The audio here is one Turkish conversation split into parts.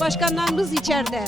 başkanlarımız içeride.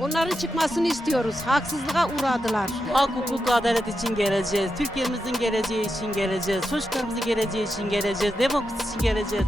Onların çıkmasını istiyoruz. Haksızlığa uğradılar. Hak, hukuk, adalet için geleceğiz. Türkiye'mizin geleceği için geleceğiz. Çocuklarımızın geleceği için geleceğiz. Demokrasi için geleceğiz.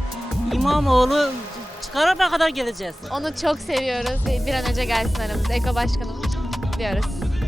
İmamoğlu çıkarana kadar geleceğiz. Onu çok seviyoruz. Bir an önce gelsin aramıza. Eko Başkanım diyoruz.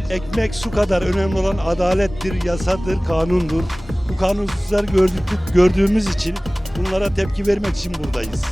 Ekmek su kadar önemli olan adalettir, yasadır, kanundur. Bu kanunsuzları gördük, gördüğümüz için bunlara tepki vermek için buradayız.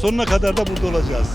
Sonuna kadar da burada olacağız.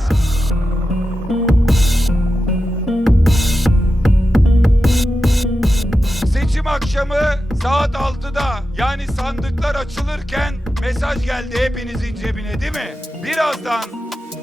Akşamı saat 6'da yani sandıklar açılırken mesaj geldi hepinizin cebine değil mi? Birazdan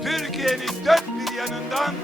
Türkiye'nin dört bir yanından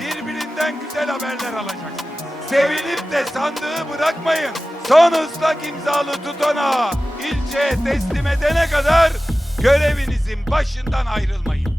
birbirinden güzel haberler alacaksınız. Sevinip de sandığı bırakmayın. Son ıslak imzalı tutanağı ilçeye teslim edene kadar görevinizin başından ayrılmayın.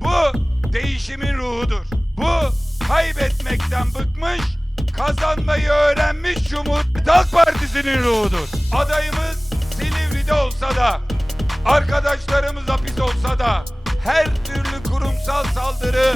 Bu değişimin ruhudur. Bu kaybetmekten bıkmış, kazanmayı öğrenmiş Cumhuriyet Halk Partisi'nin ruhudur. Adayımız Silivri'de olsa da, arkadaşlarımız hapis olsa da, her türlü kurumsal saldırı,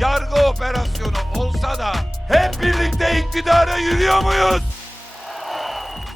yargı operasyonu olsa da hep birlikte iktidara yürüyor muyuz?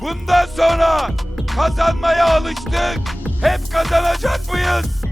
Bundan sonra kazanmaya alıştık. Hep kazanacak mıyız?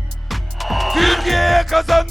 Türkiye'ye kazandıracak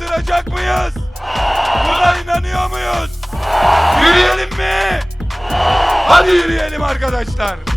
Hadi yürüyelim arkadaşlar.